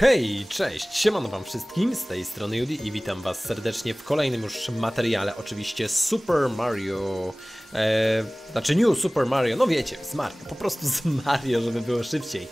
Hej, cześć, siemano wam wszystkim, z tej strony Judy i witam was serdecznie w kolejnym już materiale, oczywiście Super Mario, e, znaczy New Super Mario, no wiecie, z Mario, po prostu z Mario, żeby było szybciej.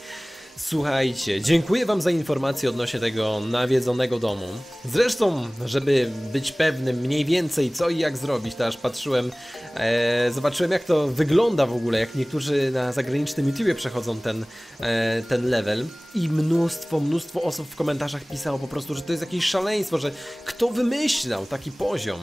Słuchajcie, dziękuję wam za informację odnośnie tego nawiedzonego domu. Zresztą, żeby być pewnym mniej więcej co i jak zrobić, to aż patrzyłem, e, zobaczyłem jak to wygląda w ogóle, jak niektórzy na zagranicznym YouTubie przechodzą ten, e, ten level i mnóstwo, mnóstwo osób w komentarzach pisało po prostu, że to jest jakieś szaleństwo, że kto wymyślał taki poziom.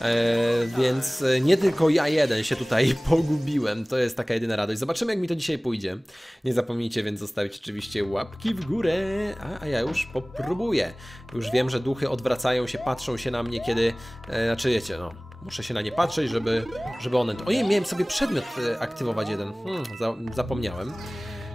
E, więc e, nie tylko ja jeden się tutaj pogubiłem, to jest taka jedyna radość. Zobaczymy jak mi to dzisiaj pójdzie. Nie zapomnijcie więc zostawić oczywiście łapki w górę, a, a ja już popróbuję. Już wiem, że duchy odwracają się, patrzą się na mnie, kiedy, e, znaczy wiecie, no, muszę się na nie patrzeć, żeby, żeby one... Ojej, miałem sobie przedmiot e, aktywować jeden, hmm, za, zapomniałem.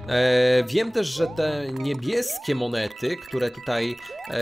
E, wiem też, że te niebieskie monety, które tutaj, e,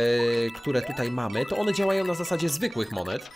które tutaj mamy, to one działają na zasadzie zwykłych monet,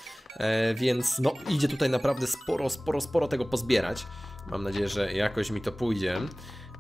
więc no idzie tutaj naprawdę sporo, sporo, sporo tego pozbierać. Mam nadzieję, że jakoś mi to pójdzie.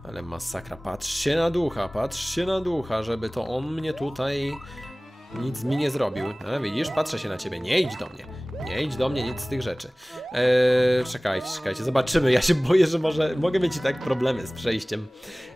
Ale masakra, patrzcie na ducha, patrzcie na ducha, żeby to on mnie tutaj nic mi nie zrobił. A, widzisz, patrzę się na ciebie, nie idź do mnie. Nie idź do mnie, nic z tych rzeczy. Eee, czekajcie, czekajcie, zobaczymy. Ja się boję, że może mogę mieć i tak problemy z przejściem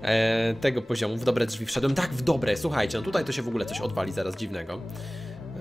eee, tego poziomu. W dobre drzwi wszedłem. Tak, w dobre, słuchajcie, no tutaj to się w ogóle coś odwali zaraz dziwnego.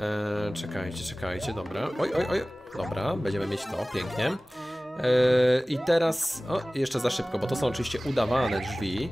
Eee, czekajcie, czekajcie, dobra. Oj, oj, oj, dobra, będziemy mieć to, pięknie. Eee, I teraz, o, jeszcze za szybko, bo to są oczywiście udawane drzwi.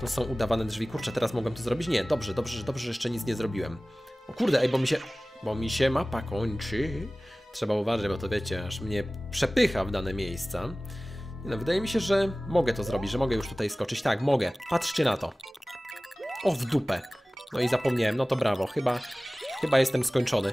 To są udawane drzwi. Kurczę, teraz mogłem to zrobić? Nie, dobrze, dobrze, dobrze, że jeszcze nic nie zrobiłem. O kurde, ej, bo mi się, bo mi się mapa kończy. Trzeba uważać, bo to wiecie, aż mnie przepycha w dane miejsca. No, wydaje mi się, że mogę to zrobić, że mogę już tutaj skoczyć. Tak, mogę. Patrzcie na to. O, w dupę. No i zapomniałem, no to brawo. Chyba, chyba jestem skończony.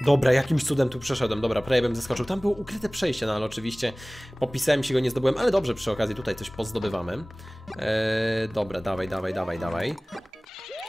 Dobra, jakimś cudem tu przeszedłem. Dobra, prawie bym zeskoczył. Tam było ukryte przejście, no ale oczywiście popisałem się go, nie zdobyłem, ale dobrze przy okazji tutaj coś pozdobywamy. Eee, dobra, dawaj, dawaj, dawaj, dawaj.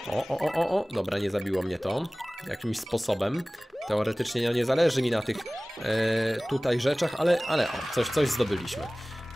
O, o, o, o, o, dobra, nie zabiło mnie to jakimś sposobem. Teoretycznie no, nie zależy mi na tych e, tutaj rzeczach, ale, ale o, coś, coś zdobyliśmy.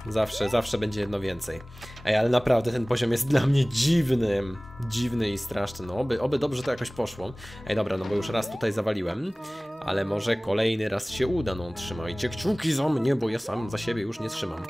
Zawsze, zawsze będzie jedno więcej. Ej, ale naprawdę ten poziom jest dla mnie dziwnym. Dziwny i straszny. No, oby, oby dobrze to jakoś poszło. Ej, dobra, no bo już raz tutaj zawaliłem. Ale może kolejny raz się uda. No, trzymajcie kciuki za mnie, bo ja sam za siebie już nie trzymam.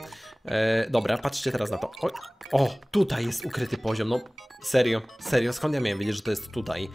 E, dobra, patrzcie teraz na to. O, o, tutaj jest ukryty poziom. No, serio, serio, skąd ja miałem wiedzieć, że to jest tutaj?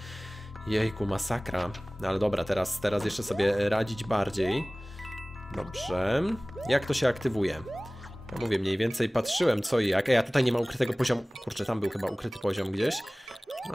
Jejku, masakra. No, ale dobra, teraz, teraz jeszcze sobie radzić bardziej. Dobrze. Jak to się aktywuje? Ja mówię, mniej więcej patrzyłem co i jak. Ej, a tutaj nie ma ukrytego poziomu. Kurczę, tam był chyba ukryty poziom gdzieś.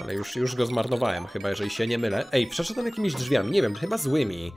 Ale już, już go zmarnowałem, chyba jeżeli się nie mylę. Ej, przeszedłem jakimiś drzwiami, nie wiem, chyba złymi.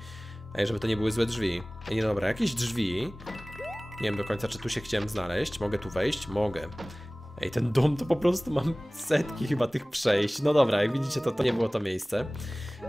Ej, żeby to nie były złe drzwi. Ej, nie dobra, jakieś drzwi. Nie wiem do końca, czy tu się chciałem znaleźć. Mogę tu wejść? Mogę. Ej, ten dom to po prostu mam setki chyba tych przejść. No dobra, jak widzicie, to, to nie było to miejsce.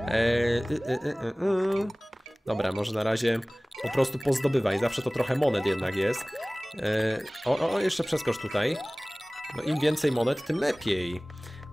Eee, y, y, y, y, y. Dobra, może na razie po prostu pozdobywaj. Zawsze to trochę monet jednak jest. Eee, o, o, jeszcze przeskocz tutaj. No im więcej monet, tym lepiej.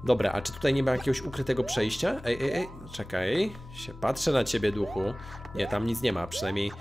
Dobra, a czy tutaj nie ma jakiegoś ukrytego przejścia? Ej, ej, ej, czekaj. Się patrzę na ciebie, duchu. Nie, tam nic nie ma, przynajmniej...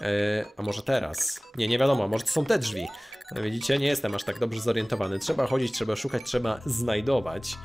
Eee, a może teraz? Nie, nie wiadomo, może to są te drzwi. No, widzicie, nie jestem aż tak dobrze zorientowany. Trzeba chodzić, trzeba szukać, trzeba znajdować.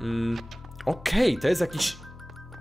Mm, Okej, okay, to jest jakiś...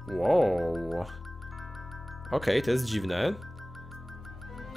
Wow. Okej, okay, to jest dziwne.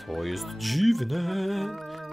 To jest dziwne.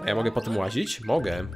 A ja mogę po tym łazić? Mogę.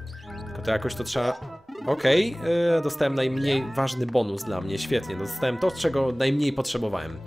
Tylko to jakoś to trzeba... Okej, okay, yy, dostałem najmniej ważny bonus dla mnie, świetnie. Dostałem to, czego najmniej potrzebowałem.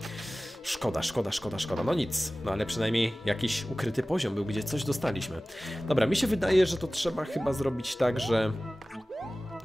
Szkoda, szkoda, szkoda, szkoda. No nic, no ale przynajmniej jakiś ukryty poziom był, gdzie coś dostaliśmy. Dobra, mi się wydaje, że to trzeba chyba zrobić tak, że...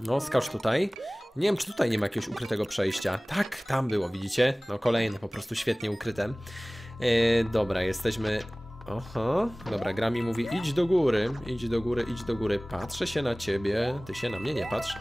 No, skacz tutaj. Nie wiem, czy tutaj nie ma jakiegoś ukrytego przejścia. Tak, tam było, widzicie? No, kolejne, po prostu świetnie ukryte. Yy, dobra, jesteśmy... Oho, dobra, gra mi mówi idź do góry, idź do góry, idź do góry. Patrzę się na ciebie, ty się na mnie nie patrz.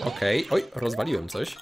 Okej, okay. oj, rozwaliłem coś.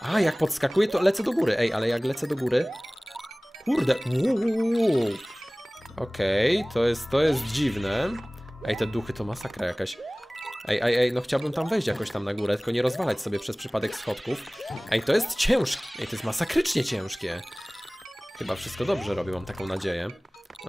A, jak podskakuję, to lecę do góry. Ej, ale jak lecę do góry... Kurde, Okej, okay, to, jest, to jest dziwne. Ej, te duchy to masakra jakaś. Ej, ej, ej, no chciałbym tam wejść jakoś tam na górę, tylko nie rozwalać sobie przez przypadek schodków. Ej, to jest ciężkie. Ej, to jest masakrycznie ciężkie. Chyba wszystko dobrze robię, mam taką nadzieję.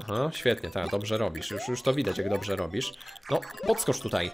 Aha, świetnie, tak, dobrze robisz. Już, już to widać, jak dobrze robisz. No, podskocz tutaj.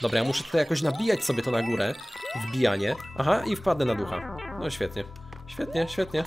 Dobra, ja muszę tutaj jakoś nabijać sobie to na górę. Wbijanie. Aha, i wpadnę na ducha. No świetnie. Świetnie, świetnie.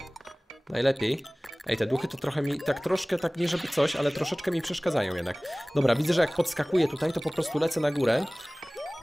Najlepiej. Ej, te duchy to trochę mi, tak troszkę, tak nie żeby coś, ale troszeczkę mi przeszkadzają jednak. Dobra, widzę, że jak podskakuję tutaj, to po prostu lecę na górę.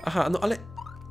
Aha, no ale...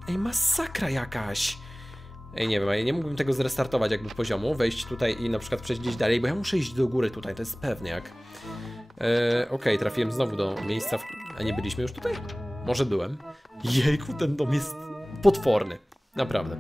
Ej, masakra jakaś. Ej, nie wiem, ja nie mógłbym tego zrestartować jakby poziomu, wejść tutaj i na przykład przejść gdzieś dalej, bo ja muszę iść do góry tutaj, to jest pewniak. Eee, Okej, trafiłem znowu do miejsca, w... a nie byliśmy już tutaj? Może byłem. Jejku, ten dom jest potworny. Naprawdę.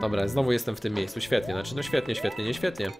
Dobra, znowu jestem w tym miejscu, świetnie, znaczy no świetnie, świetnie, nie świetnie.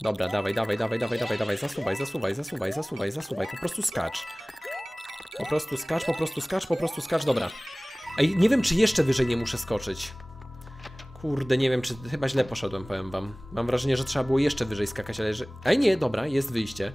Dobra, dawaj, dawaj, dawaj, dawaj, dawaj, dawaj, zasuwaj, zasuwaj, zasuwaj, zasuwaj, zasuwaj, po prostu skacz. Po prostu skacz, po prostu skacz, po prostu skacz, dobra. Ej, nie wiem, czy jeszcze wyżej nie muszę skoczyć. Kurde, nie wiem, czy chyba źle poszedłem, powiem wam. Mam wrażenie, że trzeba było jeszcze wyżej skakać, ale że... Nie, dobra, jest wyjście.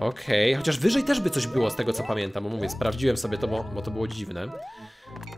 Okej, chociaż wyżej też by coś było z tego, co pamiętam, bo mówię, sprawdziłem sobie to, bo, bo to było dziwne.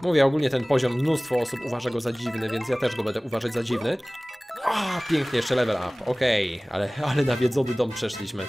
Mówię, ogólnie ten poziom mnóstwo osób uważa go za dziwny, więc ja też go będę uważać za dziwny. A, pięknie, jeszcze level up, okej, ale, ale nawiedzony dom przeszliśmy.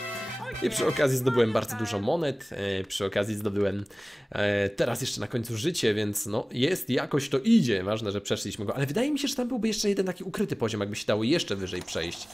I przy okazji zdobyłem bardzo dużo monet, e, przy okazji zdobyłem e, teraz jeszcze na końcu życie, więc no jest, jakoś to idzie. Ważne, że przeszliśmy go, ale wydaje mi się, że tam byłby jeszcze jeden taki ukryty poziom, jakby się dało jeszcze wyżej przejść.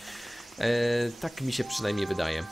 E, tak mi się przynajmniej wydaje.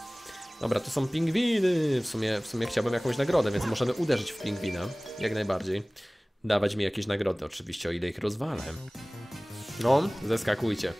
Dobra, tu są pingwiny. W sumie, w sumie chciałbym jakąś nagrodę, więc możemy uderzyć w pingwina. Jak najbardziej. Dawać mi jakieś nagrody, oczywiście, o ile ich rozwalę. No, zeskakujcie.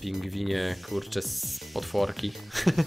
Pingwinie, kurczę, z potworki.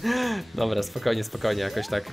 Dobra, spokojnie, spokojnie, jakoś tak.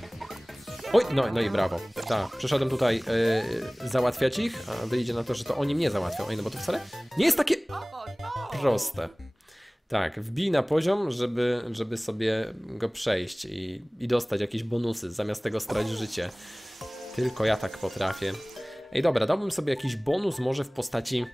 Oj, no, no i brawo. Tak, przyszedłem tutaj yy, załatwiać ich, a wyjdzie na to, że to oni mnie załatwią. Oj, no bo to wcale nie jest takie proste. Tak, wbij na poziom, żeby, żeby sobie go przejść i, i dostać jakieś bonusy, zamiast tego stracić życie. Tylko ja tak potrafię. Ej, dobra, dałbym sobie jakiś bonus może w postaci...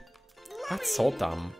A co tam?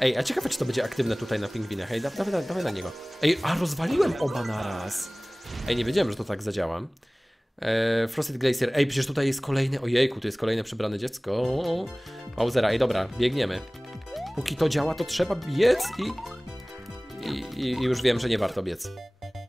Ej, a ciekawe, czy to będzie aktywne tutaj na pingwinach. Ej, da, dawaj, dawaj na niego. Ej, a rozwaliłem oba naraz. Ej, nie wiedziałem, że to tak zadziała. Eee, Frosted Glacier. Ej, przecież tutaj jest kolejny... Ojejku, tu jest kolejne przebrane dziecko. Pauzera. Ej, dobra, biegniemy. Póki to działa, to trzeba biec. I, i, I już wiem, że nie warto biec.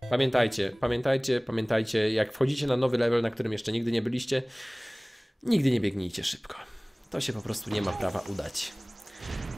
Pamiętajcie, pamiętajcie, pamiętajcie, jak wchodzicie na nowy level, na którym jeszcze nigdy nie byliście, nigdy nie biegnijcie szybko. To się po prostu nie ma prawa udać.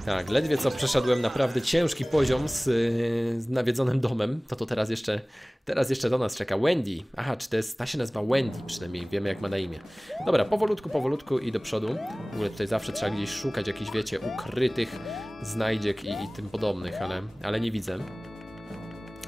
Tak, ledwie co przeszedłem naprawdę ciężki poziom z, yy, z nawiedzonym domem, to to teraz jeszcze, teraz jeszcze do nas czeka Wendy. Aha, czy to jest, ta się nazywa Wendy, przynajmniej wiemy jak ma na imię. Dobra, powolutku, powolutku i do przodu. W ogóle tutaj zawsze trzeba gdzieś szukać jakichś, wiecie, ukrytych znajdziek i, i tym podobnych, ale, ale nie widzę.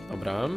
Dobra.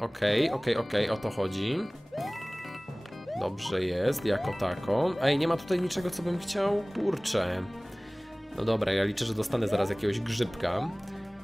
Okej, okay, okej, okay, okej, okay, o to chodzi. Dobrze jest, jako tako. Ej, nie ma tutaj niczego, co bym chciał? Kurczę. No dobra, ja liczę, że dostanę zaraz jakiegoś grzybka.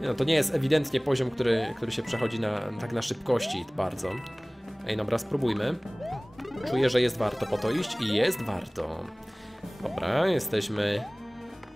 No to nie jest ewidentnie poziom, który, który się przechodzi na, tak na szybkości bardzo. Ej, dobra, spróbujmy. Czuję, że jest warto po to iść i jest warto. Dobra, jesteśmy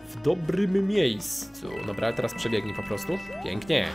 w dobrym miejscu. Dobra, teraz przebiegnij po prostu. Pięknie.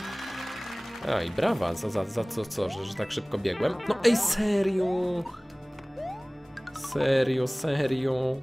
A i brawa, za, za, za co, co że, że tak szybko biegłem. No ej, serio? Serio, serio?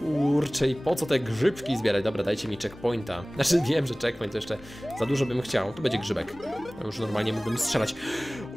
Kurczę, i po co te grzybki zbierać? Dobra, dajcie mi checkpointa. Znaczy, wiem, że checkpoint to jeszcze za dużo bym chciał. Tu będzie grzybek. Ja już normalnie mógłbym strzelać.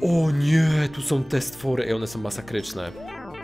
O nie, tu są te stwory i one są masakryczne.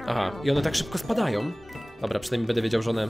Aha, i one tak szybko spadają. Dobra, przynajmniej będę wiedział, że one...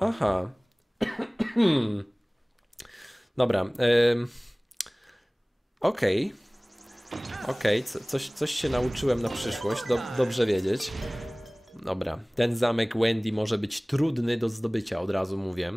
Aha. Dobra. Ym... Okej. Okay. Okej, okay, coś, coś się nauczyłem na przyszłość, Do, dobrze wiedzieć. Dobra, ten zamek Wendy może być trudny do zdobycia, od razu mówię.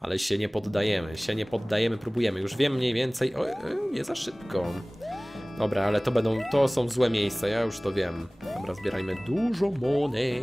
Ale się nie poddajemy, się nie poddajemy, próbujemy. Już wiem mniej więcej... O, nie za szybko. Dobra, ale to będą... To są złe miejsca, ja już to wiem. Dobra, zbierajmy dużo monet.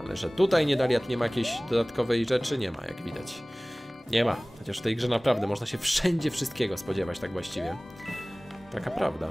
Ale że tutaj nie dali, a nie ma jakiejś dodatkowej rzeczy? Nie ma, jak widać. Nie ma. Chociaż w tej grze naprawdę można się wszędzie wszystkiego spodziewać, tak właściwie. Taka prawda.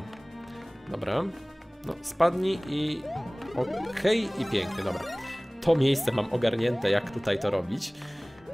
Dobra. No, spadnij i... Okej, okay. i pięknie, dobra. To miejsce mam ogarnięte, jak tutaj to robić.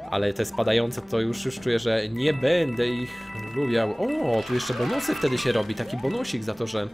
Ale te spadające to już, już czuję, że nie będę ich lubiał. O, tu jeszcze bonusy wtedy się robi. Taki bonusik za to, że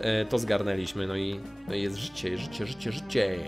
e, to zgarnęliśmy. No i, no i jest życie, życie, życie, życie.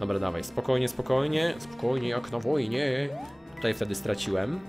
Dobra, dawaj, spokojnie, spokojnie. Spokojnie, jak na wojnie. Tutaj wtedy straciłem.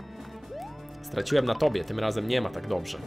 Straciłem na tobie, tym razem nie ma tak dobrze.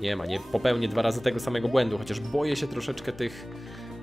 Nie ma, nie popełnię dwa razy tego samego błędu, chociaż boję się troszeczkę tych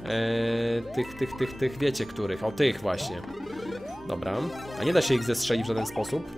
e, tych, tych, tych, tych, wiecie których, o tych właśnie. Dobra, a nie da się ich zestrzelić w żaden sposób?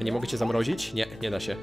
A nie mogę cię zamrozić? Nie, nie da się.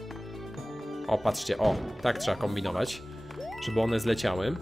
O, patrzcie, o, tak trzeba kombinować, żeby one zleciały.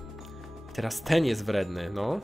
Teraz ten jest wredny, no.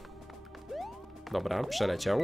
Dobra, przeleciał.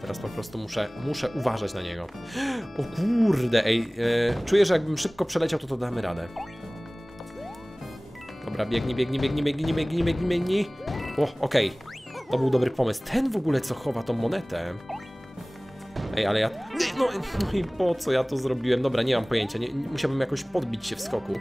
Teraz po prostu muszę, muszę uważać na niego. O kurde, ej, e, czuję, że jakbym szybko przeleciał, to to damy radę. Dobra, biegnij, biegnij, biegnij, biegnij, biegnij, biegnij, biegnij. O, okej. To był dobry pomysł. Ten w ogóle co chowa tą monetę. Ej, ale ja... No, no i po co ja to zrobiłem? Dobra, nie mam pojęcia. Nie, musiałbym jakoś podbić się w skoku.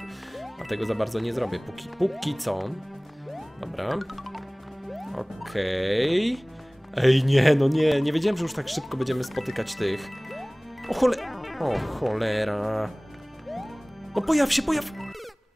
A tego za bardzo nie zrobię. Póki, póki co. Dobra. Okej. Ej, nie, no nie. Nie wiedziałem, że już tak szybko będziemy spotykać tych. O chole... O cholera. No pojaw się, pojaw...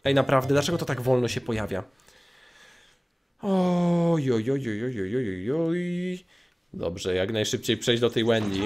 Ej, naprawdę, dlaczego to tak wolno się pojawia? Oj, oj, oj, oj, oj, oj, oj. Dobrze, jak najszybciej przejść do tej Wendy.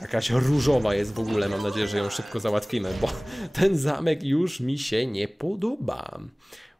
Jakaś różowa jest w ogóle, mam nadzieję, że ją szybko załatwimy, bo ten zamek już mi się nie podoba.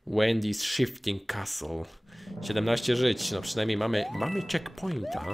Wendy's Shifting Castle. 17 żyć, no przynajmniej mamy, mamy checkpointa.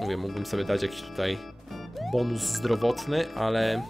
Mówię, mógłbym sobie dać jakiś tutaj bonus zdrowotny, ale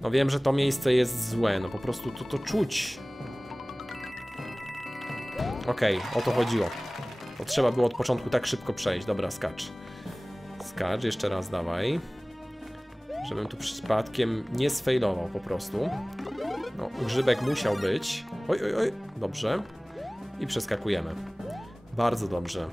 no wiem, że to miejsce jest złe, no po prostu to, to czuć. Okej, o to chodziło. To trzeba było od początku tak szybko przejść. Dobra, skacz. Skacz, jeszcze raz dawaj. Żebym tu przypadkiem nie sfejlował po prostu. No, grzybek musiał być. Oj, oj, oj, dobrze. I przeskakujemy. Bardzo dobrze.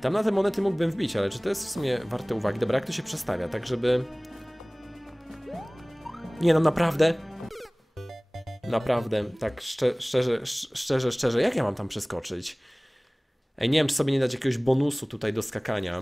Tam na te monety mógłbym wbić, ale czy to jest w sumie warte uwagi? Dobra, jak to się przestawia? Tak, żeby... Nie no, naprawdę. Naprawdę, tak szcze szczerze, sz- szczerze, szczerze, jak ja mam tam przeskoczyć? Ej, nie wiem, czy sobie nie dać jakiegoś bonusu tutaj do skakania.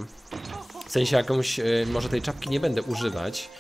W sensie jakąś, y, może tej czapki nie będę używać,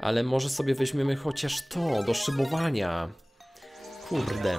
ale może sobie weźmiemy chociaż to, do szybowania. Kurde.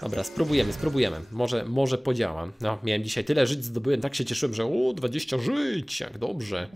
Dobra, spróbujemy, spróbujemy. Może, może podziała. No, miałem dzisiaj tyle żyć, zdobyłem, tak się cieszyłem, że o, 20 żyć, jak dobrze.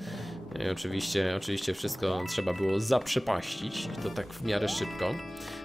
I oczywiście, oczywiście wszystko trzeba było zaprzepaścić i to tak w miarę szybko.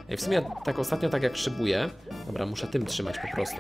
Ej, w sumie tak ostatnio, tak jak szybuję, dobra, muszę tym trzymać po prostu.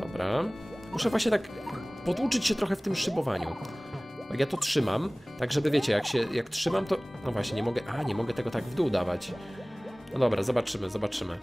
Dobra. Muszę właśnie tak poduczyć się trochę w tym szybowaniu. Jak ja to trzymam, tak żeby wiecie, jak się, jak trzymam to... No właśnie, nie mogę... A, nie mogę tego tak w dół dawać. No dobra, zobaczymy, zobaczymy.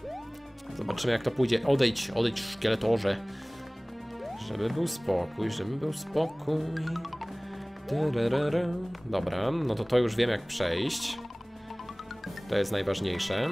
Zobaczymy jak to pójdzie. Odejdź, odejdź szkieletorze. Żeby był spokój, żeby był spokój. Dobra, no to to już wiem jak przejść. To jest najważniejsze.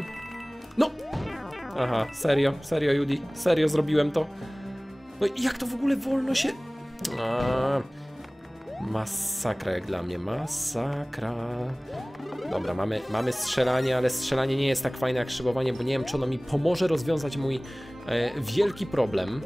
No! Aha, serio, serio Judy, serio zrobiłem to. No i jak to w ogóle wolno się... A, masakra jak dla mnie, masakra. Dobra, mamy, mamy strzelanie, ale strzelanie nie jest tak fajne jak szybowanie, bo nie wiem, czy ono mi pomoże rozwiązać mój e, wielki problem.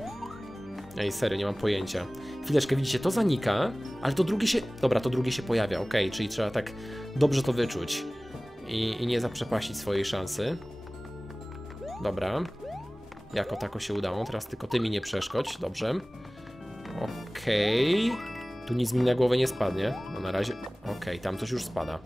Ej, serio, nie mam pojęcia. Chwileczkę, widzicie, to zanika, ale to drugie się... Dobra, to drugie się pojawia, ok, czyli trzeba tak dobrze to wyczuć. I, i nie zaprzepaścić swojej szansy. Dobra. Jako tako się udało, teraz tylko ty mi nie przeszkodź, dobrze. Okej. Tu nic mi na głowę nie spadnie, no na razie... Okej, tam coś już spada.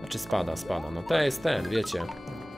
Znaczy spada, spada. No to jest ten, wiecie.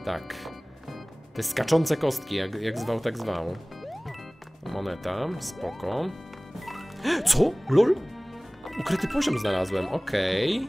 Tak. Te skaczące kostki, jak, jak zwał, tak zwał. Moneta, spoko. Co? LOL? Ukryty poziom znalazłem, okej.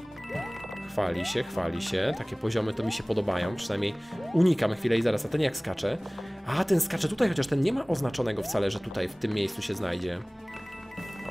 Chwali się, chwali się. Takie poziomy to mi się podobają. Przynajmniej unikam chwilę i zaraz, a ten jak skacze? A, ten skacze tutaj, chociaż ten nie ma oznaczonego wcale, że tutaj w tym miejscu się znajdzie.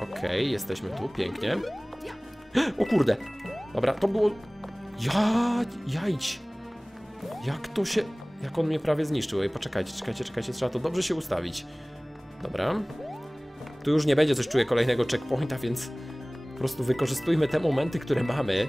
Okej, jesteśmy tu, pięknie. O kurde! Dobra, to było... Ja... Jajdź! Jak to się... Jak on mnie prawie zniszczył. Ej, poczekajcie, czekajcie, czekajcie, trzeba to dobrze się ustawić. Dobra. Tu już nie będzie coś czuję kolejnego checkpointa, więc po prostu wykorzystujmy te momenty, które mamy.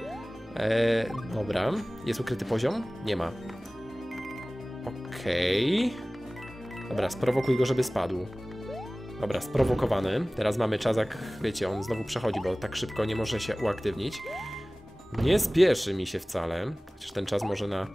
Eee, dobra. Jest ukryty poziom? Nie ma. Okej. Dobra, sprowokuj go, żeby spadł. Dobra, sprowokowany. Teraz mamy czas, jak wiecie, on znowu przechodzi, bo tak szybko nie może się uaktywnić. Nie spieszy mi się wcale. Chociaż ten czas może na,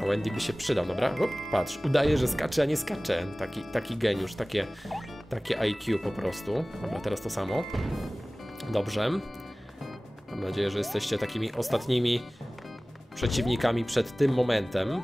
na Wendy by się przydał. Dobra, patrz, udaje, że skacze, a nie skacze. Taki, taki geniusz, takie, takie IQ po prostu. Dobra, teraz to samo. Dobrze. Mam nadzieję, że jesteście takimi ostatnimi przeciwnikami przed tym momentem.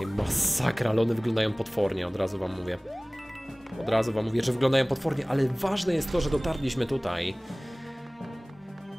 Ej, masakra, ale one wyglądają potwornie, od razu wam mówię. Od razu wam mówię, że wyglądają potwornie, ale ważne jest to, że dotarliśmy tutaj.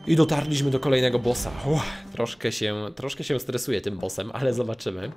I dotarliśmy do kolejnego bossa. Uff, troszkę się, troszkę się stresuję tym bossem, ale zobaczymy.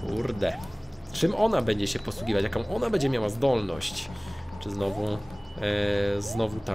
Kurde. Czym ona będzie się posługiwać? Jaką ona będzie miała zdolność? Czy znowu... E, znowu ta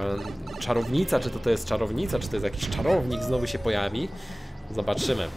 czarownica, czy to, to jest czarownica, czy to jest jakiś czarownik znowu się pojawi? Zobaczymy.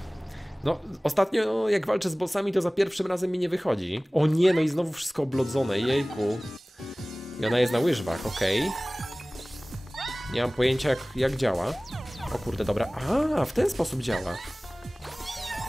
No, ostatnio jak walczę z bossami, to za pierwszym razem mi nie wychodzi. O nie, no i znowu wszystko oblodzone, jejku. I ona jest na łyżwach, okej. Nie mam pojęcia jak, jak działa. O kurde, dobra. A, w ten sposób działa.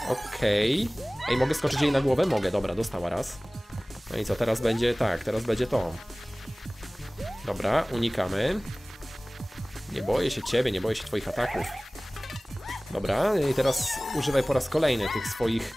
Okej. Ej, mogę skoczyć jej na głowę? Mogę, dobra, dostała raz. No i co, teraz będzie, tak, teraz będzie to. Dobra, unikamy. Nie boję się ciebie, nie boję się twoich ataków. Dobra, i teraz używaj po raz kolejny tych swoich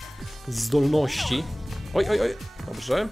zdolności. Oj, oj, oj, dobrze.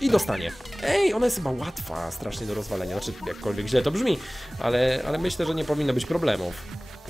I dostanie. Ej, ona jest chyba łatwa strasznie do rozwalenia. Znaczy, jakkolwiek źle to brzmi, ale, ale myślę, że nie powinno być problemów.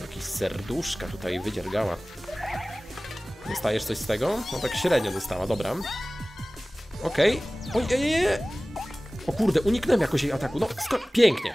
Jakieś serduszka tutaj wydziergała. Dostajesz coś z tego? No tak średnio dostała, dobra. Okej. Okay. Oj, ej, ej. O kurde, uniknąłem jakoś jej ataku. No, pięknie.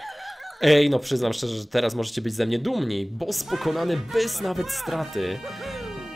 Ej, no przyznam szczerze, że teraz możecie być ze mnie dumni. Boss pokonany bez nawet straty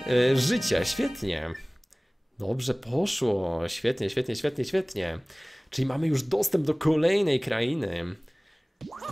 yy, życia. Świetnie. Dobrze poszło. Świetnie, świetnie, świetnie, świetnie. Czyli mamy już dostęp do kolejnej krainy.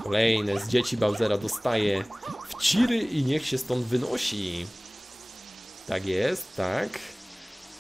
Kolejne z dzieci Bowsera dostaje w ciry i niech się stąd wynosi. Tak jest, tak.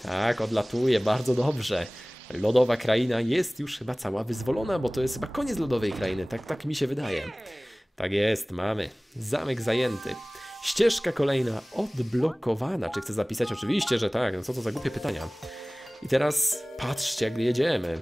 Tak, odlatuje, bardzo dobrze. Lodowa kraina jest już chyba cała wyzwolona, bo to jest chyba koniec lodowej krainy, tak, tak mi się wydaje. Tak jest, mamy. Zamek zajęty. Ścieżka kolejna odblokowana. Czy chcę zapisać? Oczywiście, że tak. No co to za głupie pytania. I teraz patrzcie, jak jedziemy.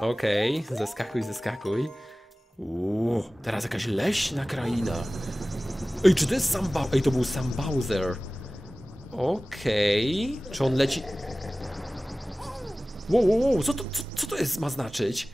Okej, okay, zeskakuj, zeskakuj. Uuu, teraz jakaś leśna kraina. Ej, czy to jest sam? Ej, to był sam Bowser. Okej. Okay. Czy on leci... Wow, wow, wow, co to, co, co to jest ma znaczyć?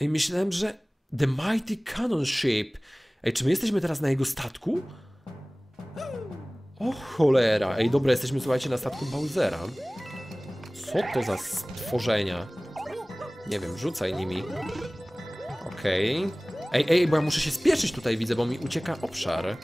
Ej, myślałem, że... The Mighty Cannon Ship. Ej, czy my jesteśmy teraz na jego statku? O cholera. Ej, dobra, jesteśmy, słuchajcie, na statku Bowsera. Co to za stworzenia? Nie wiem, rzucaj nimi. Okej. Okay. Ej, ej, bo ja muszę się spieszyć tutaj, widzę, bo mi ucieka obszar.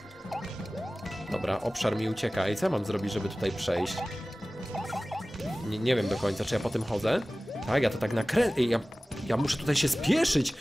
Dobra, obszar mi ucieka. I co ja mam zrobić, żeby tutaj przejść? Nie, nie wiem do końca, czy ja po tym chodzę? Tak, ja to tak nakręcę. Ja, ja muszę tutaj się spieszyć,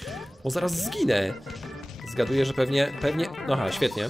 bo zaraz zginę. Zgaduję, że pewnie, pewnie... No aha, świetnie.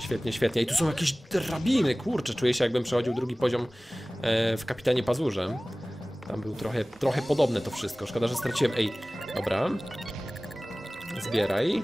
Świetnie, świetnie. I tu są jakieś drabiny, kurczę. Czuję się jakbym przechodził drugi poziom e, w Kapitanie Pazurze. Tam był trochę, trochę podobne to wszystko. Szkoda, że straciłem... Ej, dobra. Zbieraj.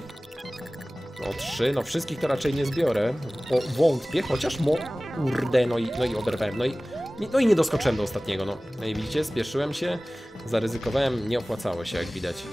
No trzy, no wszystkich to raczej nie zbiorę. Bo wątpię, chociaż mo... Kurde, no i, no i oberwałem. No i, no i nie doskoczyłem do ostatniego, no. No i widzicie, spieszyłem się, zaryzykowałem, nie opłacało się, jak widać.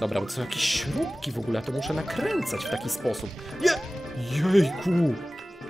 Dobra, bo to są jakieś śrubki w ogóle, to muszę nakręcać w taki sposób. Nie! Jejku!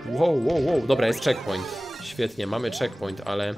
Wow, wow, wow. Dobra, jest checkpoint. Świetnie, mamy checkpoint, ale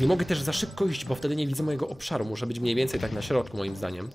nie mogę też za szybko iść, bo wtedy nie widzę mojego obszaru. Muszę być mniej więcej tak na środku, moim zdaniem.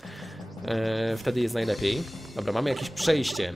Eee, wtedy jest najlepiej. Dobra, mamy jakieś przejście.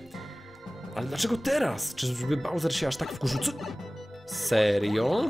Ale dlaczego teraz? Czy żeby Bowser się aż tak wkurzył? Co? Serio?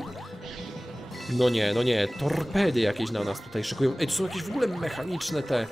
No nie, no nie, torpedy jakieś na nas tutaj szykują. Ej, to są jakieś w ogóle mechaniczne te...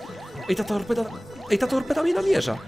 Ej, ta torpeda... Ej, ta torpeda mnie namierza.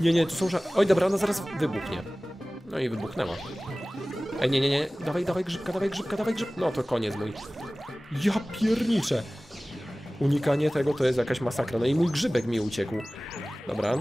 Nie, nie, tu są ża... Oj, dobra, ona zaraz wybuchnie. No i wybuchnęła. Ej, nie, nie, nie. Dawaj, dawaj grzybka, dawaj grzybka, dawaj grzyb. No to koniec mój. Ja pierniczę. Unikanie tego to jest jakaś masakra. No i mój grzybek mi uciekł. Dobra.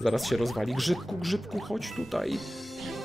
Zaraz się rozwali. Grzybku, grzybku, chodź tutaj.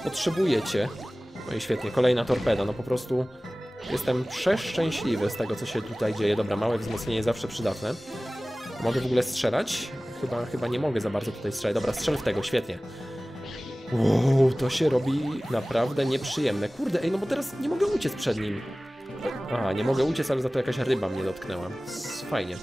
Potrzebuję cię. No i świetnie, kolejna torpeda. No po prostu jestem przeszczęśliwy z tego, co się tutaj dzieje. Dobra, małe wzmocnienie zawsze przydatne. Mogę w ogóle strzelać? Chyba, chyba nie mogę za bardzo tutaj strzelać. Dobra, strzel w tego, świetnie. Wow, to się robi naprawdę nieprzyjemne. Kurde, ej, no bo teraz nie mogę uciec przed nim. Aha, nie mogę uciec, ale za to jakaś ryba mnie dotknęła. Fajnie.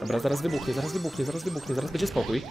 Dobra, zaraz wybuchnie, zaraz wybuchnie, zaraz wybuchnie, zaraz będzie spokój.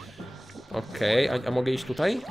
Okej, okay, a, a mogę iść tutaj?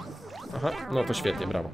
Aha, no to świetnie, brawo.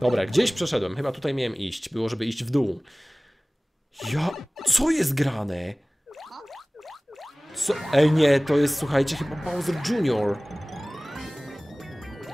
Dobra, gdzieś przeszedłem, chyba tutaj miałem iść. Było, żeby iść w dół. Ja... Co jest grane? Co? Ej, nie, to jest, słuchajcie, chyba Bowser Jr.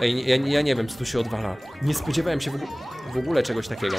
Ej, ja, ja nie wiem, co tu się odwala. Nie spodziewałem się w, ogóle czegoś takiego.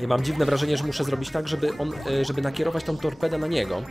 Ja mam dziwne wrażenie, że muszę zrobić tak, żeby on, e, żeby nakierować tą torpedę na niego.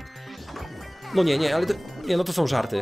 No nie, nie, ale to, nie, no to są żarty.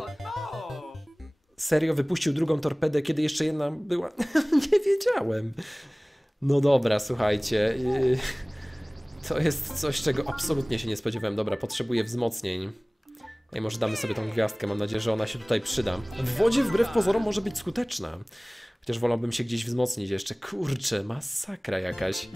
Serio, wypuścił drugą torpedę, kiedy jeszcze jedna była? nie wiedziałem. No dobra, słuchajcie. To jest coś, czego absolutnie się nie spodziewałem. Dobra, potrzebuję wzmocnień. I może damy sobie tą gwiazdkę, mam nadzieję, że ona się tutaj przyda. W wodzie wbrew pozorom może być skuteczna. Chociaż wolałbym się gdzieś wzmocnić jeszcze. Kurczę, masakra jakaś.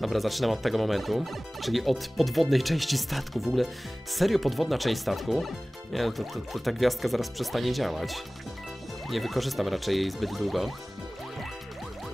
Dobra, zaczynam od tego momentu. Czyli od podwodnej części statku. W ogóle serio podwodna część statku. Nie, no to, to, to ta gwiazdka zaraz przestanie działać. Nie wykorzystam raczej jej zbyt długo.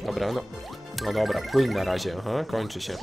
Dobra, no. No dobra, płyn na razie. Aha, kończy się.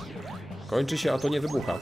Kończy się, a to nie wybucha.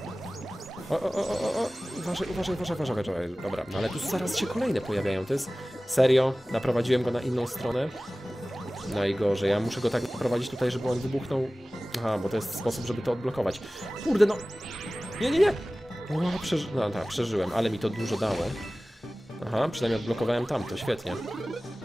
O, o, o, o, o, uważaj, uważaj, uważaj, uważaj, uważaj. Dobra, no ale tu zaraz się kolejne pojawiają. To jest serio. Naprowadziłem go na inną stronę. Najgorzej. Ja muszę go tak prowadzić tutaj, żeby on wybuchnął. Aha, bo to jest sposób, żeby to odblokować. Kurde, no. Nie, nie, nie. O, przeży... No tak, przeżyłem, ale mi to dużo dało. Aha, przynajmniej odblokowałem tamto, świetnie.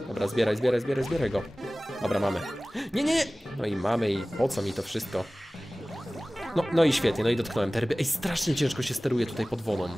Dobra, zbieraj, zbieraj, zbieraj, zbieraj go. Dobra, mamy. Nie, nie, nie. No i mamy i po co mi to wszystko? No, no i świetnie, no i dotknąłem te ryby. Ej, strasznie ciężko się steruje tutaj pod wodą.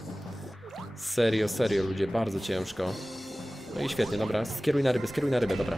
Serio, serio, ludzie, bardzo ciężko. No i świetnie, dobra, skieruj na ryby, skieruj na rybę, dobra.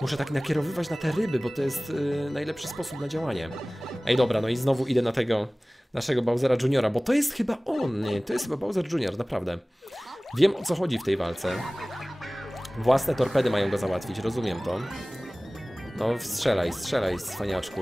Muszę tak nakierowywać na te ryby, bo to jest yy, najlepszy sposób na działanie. Ej, dobra, no i znowu idę na tego naszego Bowsera Juniora, bo to jest chyba on, nie, to jest chyba Bowser Junior, naprawdę. Wiem o co chodzi w tej walce. Własne torpedy mają go załatwić, rozumiem to. No, strzelaj, strzelaj, cwaniaczku.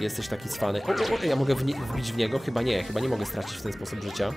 Jesteś taki cwany. O, o, o, ja mogę wbić w niego? Chyba nie, chyba nie mogę stracić w ten sposób życia.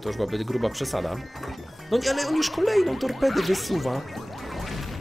To już byłaby gruba przesada. No nie, ale on już kolejną torpedę wysuwa.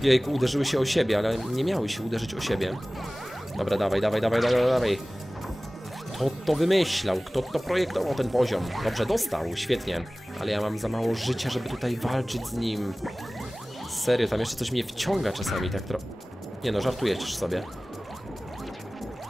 Jejku, uderzyły się o siebie, ale nie miały się uderzyć o siebie. Dobra, dawaj, dawaj, dawaj, dawaj, dawaj. Kto to wymyślał? Kto to projektował ten poziom? Dobrze, dostał, świetnie. Ale ja mam za mało życia, żeby tutaj walczyć z nim. Serio, tam jeszcze coś mnie wciąga czasami, tak trochę... Nie no, żartujecie sobie.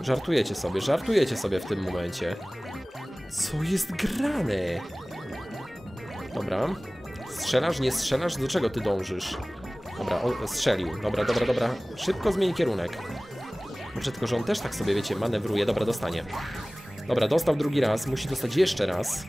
Żartujecie sobie, żartujecie sobie w tym momencie. Co jest grane? Dobra. Strzelasz, nie strzelasz? Do czego ty dążysz? Dobra, o, strzelił. Dobra, dobra, dobra. Szybko zmień kierunek. Muszę tylko, że on też tak sobie, wiecie, manewruje. Dobra, dostanie. Dobra, dostał drugi raz. Musi dostać jeszcze raz.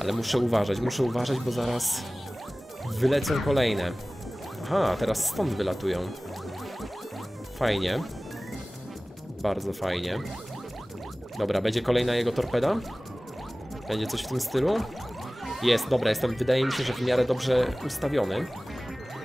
Ale muszę uważać, muszę uważać, bo zaraz wylecą kolejne. Aha, teraz stąd wylatują. Fajnie. Bardzo fajnie. Dobra, będzie kolejna jego torpeda? Będzie coś w tym stylu? Jest, dobra, jestem, wydaje mi się, że w miarę dobrze ustawiony.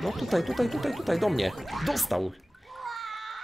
No tutaj, tutaj, tutaj, tutaj, do mnie. Dostał.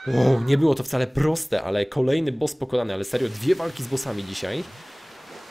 O, nie było to wcale proste, ale kolejny boss pokonany, ale serio, dwie walki z bossami dzisiaj.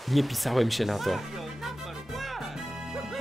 Nie pisałem się na to.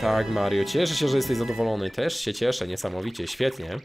Tak, Mario, cieszę się, że jesteś zadowolony. Też się cieszę, niesamowicie, świetnie.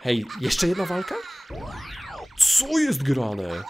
Hej, jeszcze jedna walka? Co jest grane?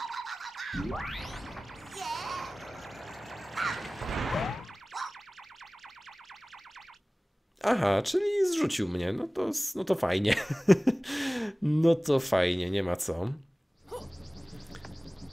Aha, czyli zrzucił mnie. No to, no to fajnie. no to fajnie, nie ma co.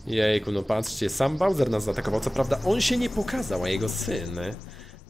Jejku, no patrzcie, sam Bowser nas zaatakował. Co prawda on się nie pokazał, a jego syn.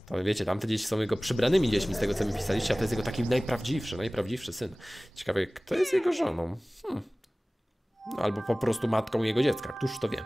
To wiecie, tamte dzieci są jego przybranymi dziećmi, z tego co mi pisaliście, a to jest jego taki najprawdziwszy, najprawdziwszy syn. Ciekawe, kto jest jego żoną? Hmm. Albo po prostu matką jego dziecka, któż to wie.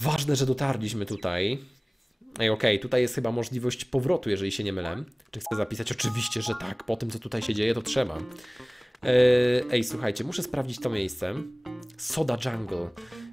Ważne, że dotarliśmy tutaj. Ej, okej, okay, tutaj jest chyba możliwość powrotu, jeżeli się nie mylę. Czy chcę zapisać? Oczywiście, że tak. Po tym, co tutaj się dzieje, to trzeba. Ej, słuchajcie, muszę sprawdzić to miejsce. Soda Jungle.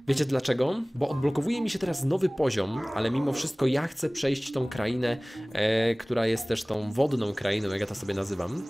Wiecie dlaczego? Bo odblokowuje mi się teraz nowy poziom, ale mimo wszystko ja chcę przejść tą krainę, e, która jest też tą wodną krainą, jak ja to sobie nazywam.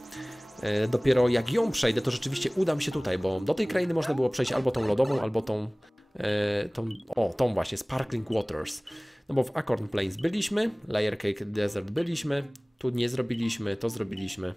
E, dopiero jak ją przejdę, to rzeczywiście udam się tutaj, bo do tej krainy można było przejść albo tą lodową, albo tą, e, tą o, tą właśnie, Sparkling Waters. No bo w Acorn Plains byliśmy, Layer Cake Desert byliśmy, tu nie zrobiliśmy, to zrobiliśmy.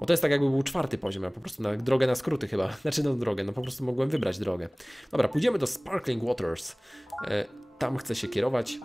Bo to jest tak jakby był czwarty poziom, ja po prostu na drogę na skróty chyba, znaczy na drogę, no po prostu mogłem wybrać drogę. Dobra, pójdziemy do Sparkling Waters, e, tam chcę się kierować.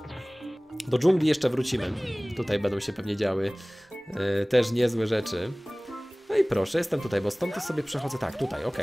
Do dżungli jeszcze wrócimy, tutaj będą się pewnie działy e, też niezłe rzeczy. No i proszę, jestem tutaj, bo stąd sobie przechodzę, tak, tutaj, ok.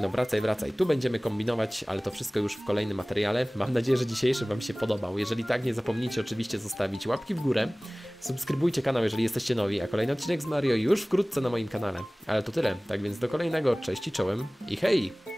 No wracaj, wracaj. Tu będziemy kombinować, ale to wszystko już w kolejnym materiale. Mam nadzieję, że dzisiejszy Wam się podobał. Jeżeli tak, nie zapomnijcie oczywiście zostawić łapki w górę. Subskrybujcie kanał, jeżeli jesteście nowi, a kolejny odcinek z Mario już wkrótce na moim kanale. Ale to tyle, tak więc do kolejnego. Cześć i czołem i hej!